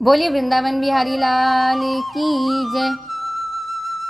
बोलिए, वृंदावन बिहारी लाल की जय।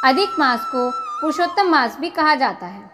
अधिक मास को पुरुषोत्तम मास भी कहा जाता है।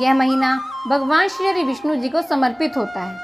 यह महीना भगवान श्री विष्णु जी को समर्पित होता है।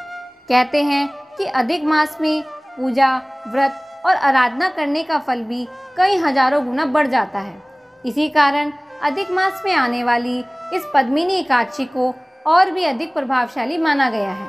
कहते हैं कि अधिक मास में पूजा, व्रत और आराधना करने का फल भी कई हज़ारों गुना बढ़ जाता है। इसी कारण अधिक मास में आने वाली इस पद्मिनी एकादशी को और भी अधिक प्रभावशाली माना गया है।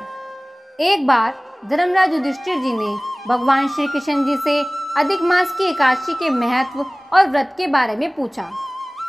एक बार धर्मराज युधिष्ठिर जी ने भगवान श्री कृष्ण जी से अधिक मास की एकादशी के महत्व और व्रत के बारे में पूछा।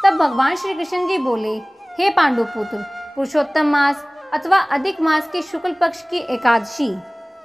तब भगवान श्री कृष्ण जी बोले, हे पांडुपुत्र, पुरुषोत्तम मास अथवा अधिक मास के शुक्ल पक्ष की एकादशी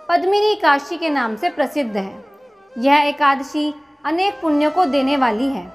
पद्मिनी एकादशी के नाम से प्रसिद्ध है। यह एकादशी अनेक पुण्यों को देने वाली है।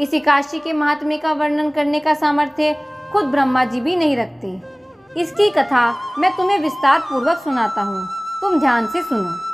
इस एकादशी के महात्म्य का वर्णन करने का सामर्थ्य खुद ब्रह्मा जी भी नहीं रखते। इसकी कथा मैं तुम्हें विस्तार पूर्वक सुनाता हूँ। तुम ध्यान से सुनो।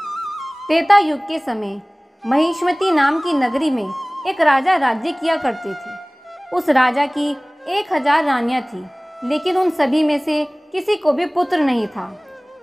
त्रेता युग के समय महिष्मती नाम की नगरी में एक राजा राज्य किया करते थे। उस राजा की एक हज़ार रानियाँ थी, लेकिन उन सभी में से किसी को भी पुत्र नहीं था,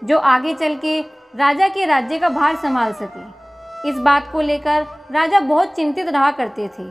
जो आगे चल के राजा के राज्य का भार संभाल सके। इस बात को लेकर राजा बहुत चिंतित रहा करते थे।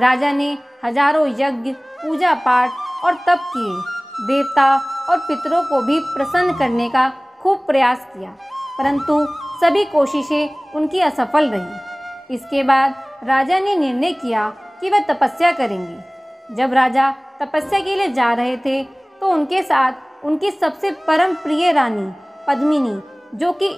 राजा ने हज़ारों यज्ञ पूजा पाठ और तप किए। देवता और पितरों को भी प्रसन्न करने का खूब प्रयास किया, परंतु सभी कोशिशें उनकी असफल रही। इसके बाद राजा ने निर्णय किया कि वह तपस्या करेंगे। जब राजा तपस्या के लिए जा रहे थे तो उनके साथ उनकी सबसे परम प्रिय रानी पद्मिनी, जो कि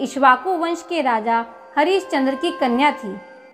इश्वाकु वंश के राजा हरिश्चंद्र की कन्या थी,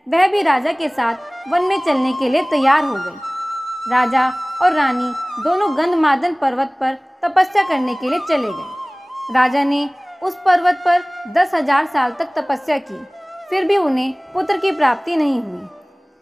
वह भी राजा के साथ वन में चलने के लिए तैयार हो गई। राजा और रानी दोनों गंधमादन पर्वत पर तपस्या करने के लिए चले गए। राजा ने उस पर्वत पर दस हज़ार साल तक तपस्या की। फिर भी उन्हें पुत्र की प्राप्ति नहीं हुई।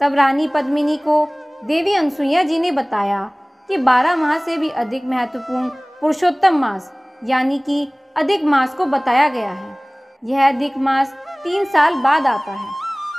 तब रानी पद्मिनी को देवी अनसुईया जी ने बताया कि बारह माह से भी अधिक महत्वपूर्ण पुरुषोत्तम मास, यानी कि अधिक मास को बताया गया है। यह अधिक मास तीन साल बाद आता है।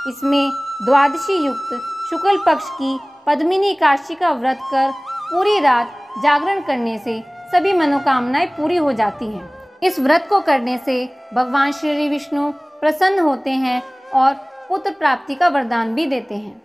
इसमें द्वादशी युक्त शुक्ल पक्ष की पद्मिनी काशी का व्रत कर पूरी रात जागरण करने से सभी मनोकामनाएँ पूरी हो जाती हैं। इस व्रत को करने से भगवान श्री विष्णु प्रसन्न होते हैं और पुत्र प्राप्ति का वरदान भी देते हैं।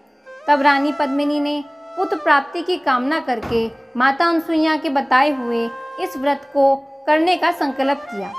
तब रानी पद्मिनी ने पुत्र प्राप्ति की कामना करके माता अनुसुईया के बताए हुए इस व्रत को करने का संकल्प किया।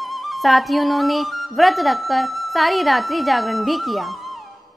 साथ ही उन्होंने व्रत रखकर सारी रात्रि जागरण भी किया,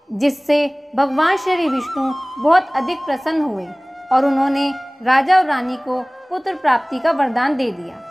जिससे भगवान श्री विष्णु बहुत अधिक प्रसन्न हुए और उन्होंने राजा और रानी को पुत्र प्राप्ति का वरदान दे दिया।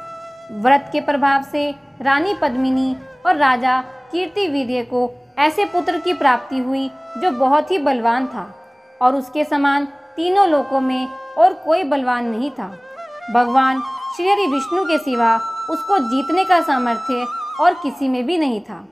व्रत के प्रभाव से रानी पद्मिनी और राजा कीर्ति वीर्य को ऐसे पुत्र की प्राप्ति हुई जो बहुत ही बलवान था। और उसके समान तीनों लोकों में और कोई बलवान नहीं था। भगवान श्री हरि विष्णु के सिवा उसको जीतने का सामर्थ्य और किसी में भी नहीं था।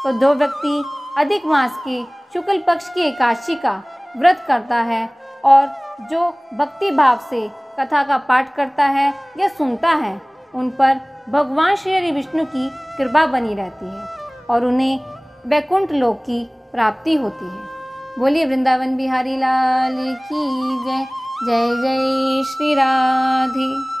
तो दो व्यक्ति अधिक मास के शुक्ल पक्ष की एकादशी का व्रत करता है और जो भक्ति भाव से कथा का पाठ करता है या सुनता है उन पर भगवान श्री विष्णु की कृपा बनी रहती है और उन्हें वैकुंठ लोक की प्राप्ति होती है। बोलिए, वृंदावन बिहारी लाल की जय। जय जय श्री राधे।